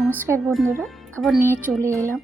নমস্কার বন্ধুরা, আবার নিয়ে চলে এলাম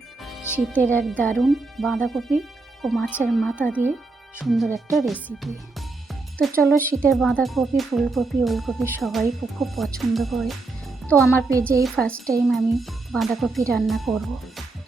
শীতের এক দারুণ বাঁধাকপি ও মাছের মাথা দিয়ে সুন্দর একটা রেসিপি তো চলো শীতের বাঁধাকপি, ফুলকপি, ওলকপি সবাই খুব পছন্দ করে। তো আমার পেজে এই ফার্স্ট টাইম আমি বাঁধাকপি রান্না করব।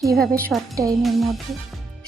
কীভাবে শর্ট টাইমের মধ্যে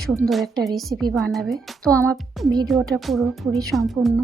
সুন্দর একটা রেসিপি বানাবে? তো আমার ভিডিওটা পুরোপুরি সম্পূর্ণ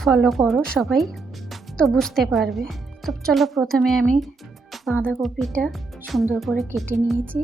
ফলো করো সবাই। তো বুঝতে পারবে। তো চলো প্রথমে আমি বাঁধাকপিটা সুন্দর করে কেটে নিয়েছি।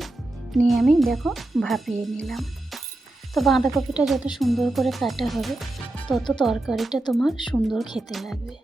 নিয়ে আমি দেখো ভাপিয়ে নিলাম। তো বাঁধাকপিটা যত সুন্দর করে কাটা হবে, তত তরকারিটা তোমার সুন্দর খেতে লাগবে।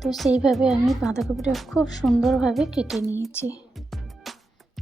তো সেইভাবে আমি বাঁধাকপিটা খুব সুন্দরভাবে কেটে নিয়েছি।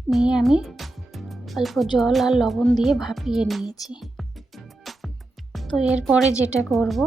নিয়ে আমি অল্প জল আর লবণ দিয়ে ভাপিয়ে নিয়েছি। তো এরপরে যেটা করব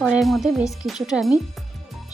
কড়াইয়ের মধ্যে বেশ কিছুটা আমি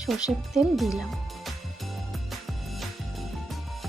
সর্ষের তেল দিলাম।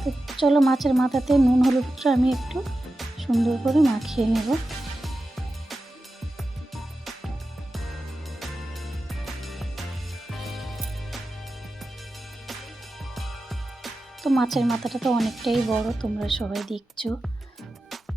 তো চলো মাছের মাথাতে নুন, হলুদটা আমি একটু সুন্দর করে মাখিয়ে নেব। তো মাছের মাথাটা তো অনেকটাই বড়, তোমরা সবাই দেখছ।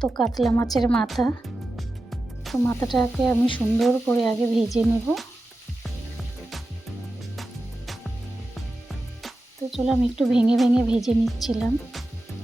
তো কাতলা মাছের মাথা। তো মাথাটাকে আমি সুন্দর করে আগে ভেজে নেব। তো চলো আমি একটু ভেঙে ভেঙে ভেজে নিচ্ছিলাম,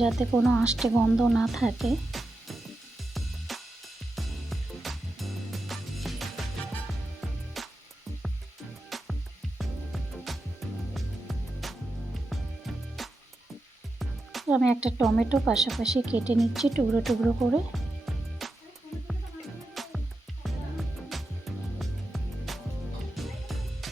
যাতে কোনো আষ্টে গন্ধ না থাকে। আমি একটা টমেটো পাশাপাশি কেটে নিচ্ছি টুকরো টুকরো করে।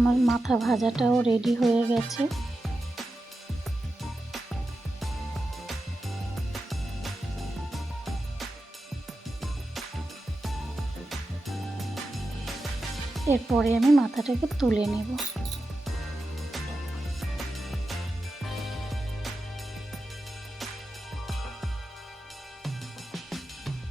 আমার মাথা ভাজাটাও রেডি হয়ে গেছে। এরপরে আমি মাথাটাকে তুলে নেব।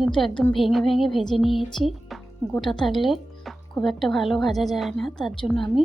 কিন্তু একদম ভেঙে ভেঙে ভেজে নিয়েছি। গোটা থাকলে খুব একটা ভালো ভাজা যায় না, তার জন্য আমি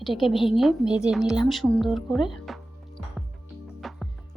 এটাকে ভেঙে ভেজে নিলাম সুন্দর করে।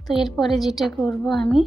তো এরপরে যেটা করব আমি,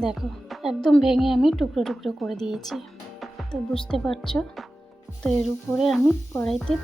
দেখো, একদম ভেঙে আমি টুকরো টুকরো করে দিয়েছি। তো বুঝতে পারছ? তো এর উপরে আমি কড়াইতে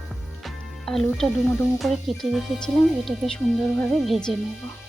আলুটা ডুমো ডুমো করে কেটে রেখেছিলাম, এটাকে সুন্দরভাবে ভেজে নেব।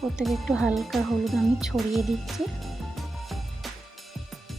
প্রত্যেকে একটু হালকা হলুদ আমি ছড়িয়ে দিচ্ছি।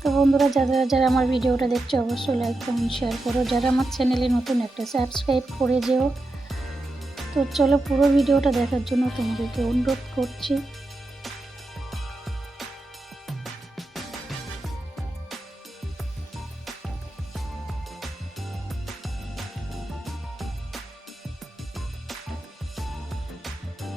তো বন্ধুরা, যারা যারা আমার ভিডিওটা দেখছে, অবশ্যই লাইক কমেন্ট শেয়ার করো। যারা আমার চ্যানেলে নতুন, একটা সাবস্ক্রাইব করে যেও। তো চলো পুরো ভিডিওটা দেখার জন্য তোমাদেরকে অনুরোধ করছি।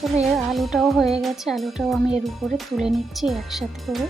চলে আলুটাও হয়ে গেছে, আলুটাও আমি এর উপরে তুলে নিচ্ছি একসাথে করে।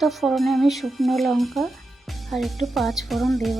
তো ফোড়নে আমি শুকনো লঙ্কা আর একটু পাঁচ ফোড়ন দেব।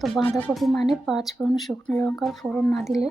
তো বাঁধাকপি মানে পাঁচ ফোড়ন শুকনো লঙ্কার ফোড়ন না দিলে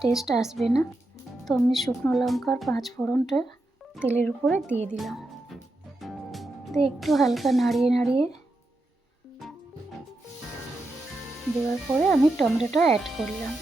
টেস্ট আসবে না। তো আমি শুকনো লঙ্কার পাঁচ ফোড়নটা তেলের উপরে দিয়ে দিলাম। তো একটু হালকা নাড়িয়ে নাড়িয়ে দেওয়ার পরে আমি টমেটোটা অ্যাড করলাম।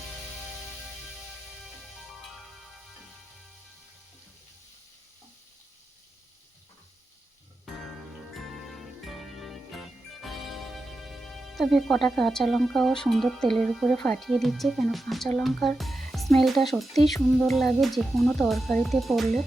তবে কটা কাঁচা লঙ্কাও সুন্দর তেলের উপরে ফাটিয়ে দিচ্ছে, কেন কাঁচা লঙ্কার স্মেলটা সত্যিই সুন্দর লাগে যে কোনো তরকারিতে পড়লে।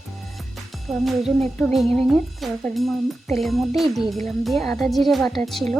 তো আমি ওই জন্য একটু ভেঙে ভেঙে তরকারির তেলের মধ্যেই দিয়ে দিলাম। দিয়ে আদা জিরে বাটা ছিল,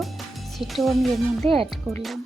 সেটাও আমি এর মধ্যে অ্যাড করলাম।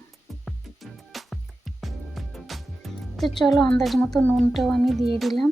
তো চলো আন্দাজ মতো নুনটাও আমি দিয়ে দিলাম।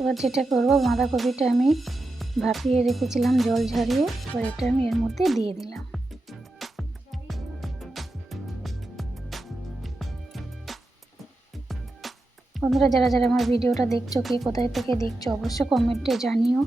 এবার যেটা করব, বাঁধাকপিটা আমি ভাপিয়ে রেখেছিলাম জল ঝরিয়ে এবার এটা আমি এর মধ্যে দিয়ে দিলাম। বন্ধুরা, যারা যারা আমার ভিডিওটা দেখছ, কে কোথায় থেকে দেখছ, অবশ্যই কমেন্টে জানিও।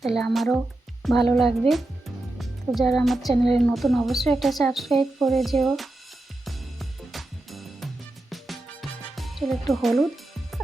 তাহলে আমারও ভালো লাগবে। তো যারা আমার চ্যানেলে নতুন, অবশ্যই একটা সাবস্ক্রাইব করে যেও। চলো একটু হলুদ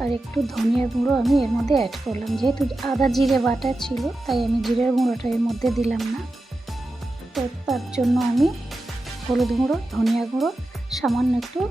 আর একটু ধনিয়া গুঁড়ো আমি এর মধ্যে অ্যাড করলাম। যেহেতু আদা জিরে বাটা ছিল, তাই আমি জিরের গুঁড়োটা এর মধ্যে দিলাম না। তো তার জন্য আমি হলুদ গুঁড়ো, ধনিয়া গুঁড়ো, সামান্য একটু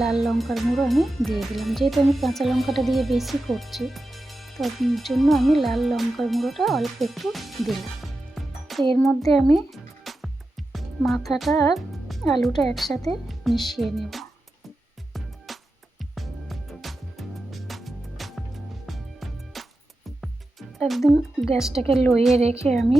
লাল লঙ্কার গুঁড়ো আমি দিয়ে দিলাম। যেহেতু আমি কাঁচা লঙ্কাটা দিয়ে বেশি করছি, তার জন্য আমি লাল লঙ্কার গুঁড়োটা অল্প একটু দিলাম। এর মধ্যে আমি মাথাটা আর আলুটা একসাথে মিশিয়ে নেব। একদম গ্যাসটাকে লইয়ে রেখে আমি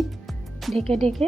ঢেকে ঢেকে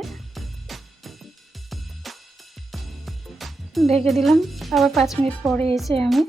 ঢেকে দিলাম। আবার পাঁচ মিনিট পরে এসে আমি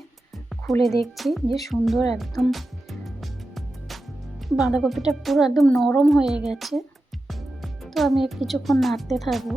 খুলে দেখছি যে সুন্দর একদম বাঁধাকপিটা পুরো একদম নরম হয়ে গেছে। তো আমি কিছুক্ষণ নাড়তে থাকব।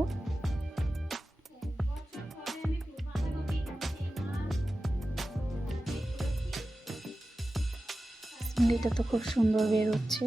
স্মেলটা তো খুব সুন্দর বেরোচ্ছে।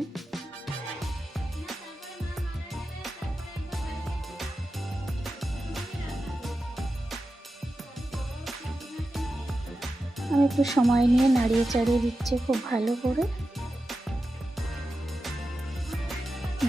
আমি একটু সময় নিয়ে নাড়িয়ে চাড়িয়ে দিচ্ছি খুব ভালো করে।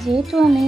যেহেতু আমি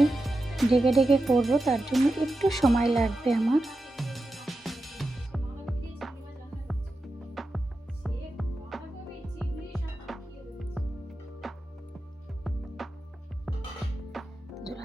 ঢেকে ঢেকে করব, তার জন্য একটু সময় লাগবে আমার।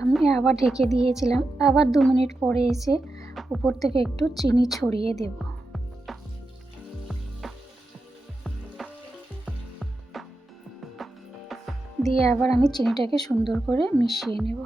আমি আবার ঢেকে দিয়েছিলাম, আবার দু মিনিট পরে এসে উপর থেকে একটু চিনি ছড়িয়ে দেব। দিয়ে আবার আমি চিনিটাকে সুন্দর করে মিশিয়ে নেব।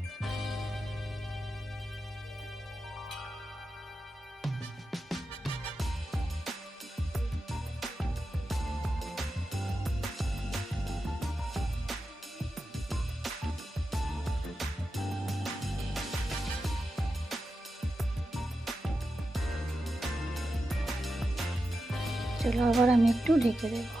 চলো আবার আমি একটু ঢেকে দেব।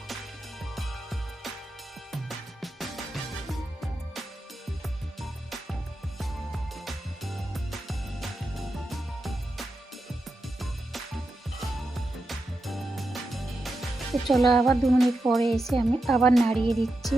তো চলো আবার দু মিনিট পরে এসে আমি আবার নাড়িয়ে দিচ্ছি।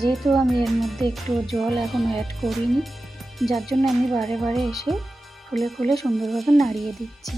যেহেতু আমি এর মধ্যে একটু জল এখন অ্যাড করিনি, যার জন্য আমি বারে বারে এসে খুলে খুলে সুন্দরভাবে নাড়িয়ে দিচ্ছি।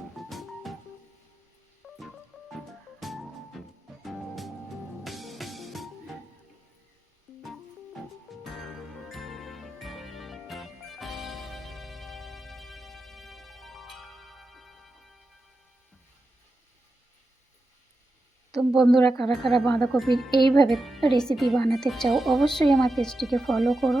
তো বন্ধুরা, কারা কারা বাঁধাকপির এইভাবে রেসিপি বানাতে চাও, অবশ্যই আমার পেজটিকে ফলো করো।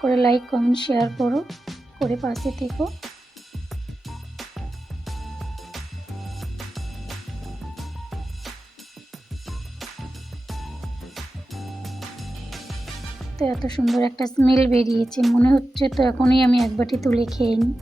করে লাইক কমেন্ট শেয়ার করো। করে পাশে থেকো। তো এত সুন্দর একটা স্মেল বেরিয়েছে, মনে হচ্ছে তো এখনই আমি এক বাটি তুলে খেয়ে নিই।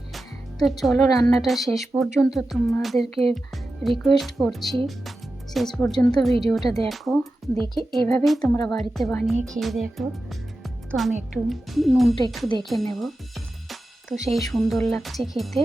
তো চলো, রান্নাটা শেষ পর্যন্ত তোমাদেরকে রিকোয়েস্ট করছি। শেষ পর্যন্ত ভিডিওটা দেখো, দেখে এভাবেই তোমরা বাড়িতে বানিয়ে খেয়ে দেখো। তো আমি একটু নুনটা একটু দেখে নেব। তো সেই সুন্দর লাগছে খেতে।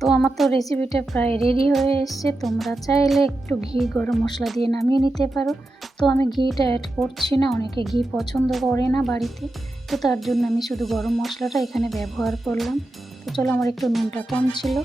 তো আমার তো রেসিপিটা প্রায় রেডি হয়ে এসছে। তোমরা চাইলে একটু ঘি, গরম মশলা দিয়ে নামিয়ে নিতে পারো। তো আমি ঘিটা অ্যাড করছি না, অনেকে ঘি পছন্দ করে না বাড়িতে। তো তার জন্য আমি শুধু গরম মশলাটা এখানে ব্যবহার করলাম। তো চলো আমার একটু নুনটা কম ছিল।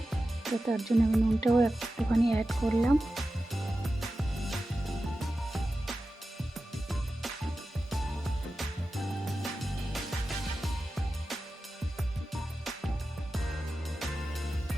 তো তার জন্য আমি নুনটাও একটুখানি অ্যাড করলাম।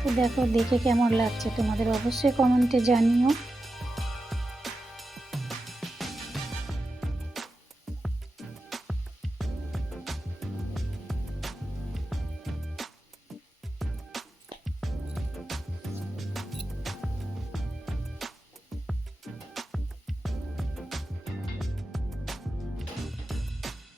তো দেখো দেখে কেমন লাগছে? তোমাদের অবশ্যই কমেন্টে জানিও।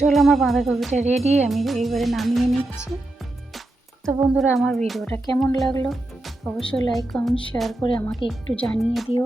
চলো আমার বাঁধাকপিটা রেডি আমি এইবারে নামিয়ে নিচ্ছি। তো বন্ধুরা, আমার ভিডিওটা কেমন লাগল? অবশ্যই লাইক কমেন্ট শেয়ার করে আমাকে একটু জানিয়ে দিও।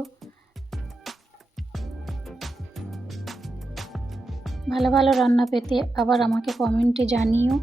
ভালো ভালো রান্না পেতে আবার আমাকে কমেন্টে জানিও।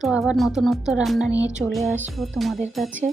তো আবার নতুনত্ব রান্না নিয়ে চলে আসব তোমাদের কাছে।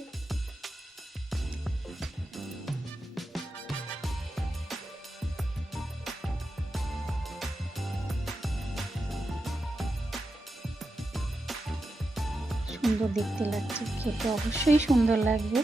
দেখতে লাগছে, খেতে অবশ্যই সুন্দর লাগবে।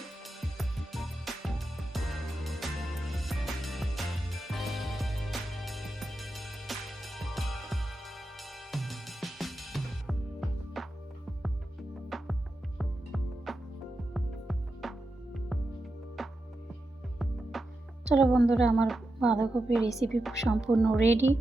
চলো বন্ধুরা, আমার বাঁধাকপির রেসিপি সম্পূর্ণ রেডি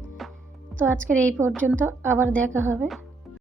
তো আজকের এই পর্যন্ত আবার দেখা হবে।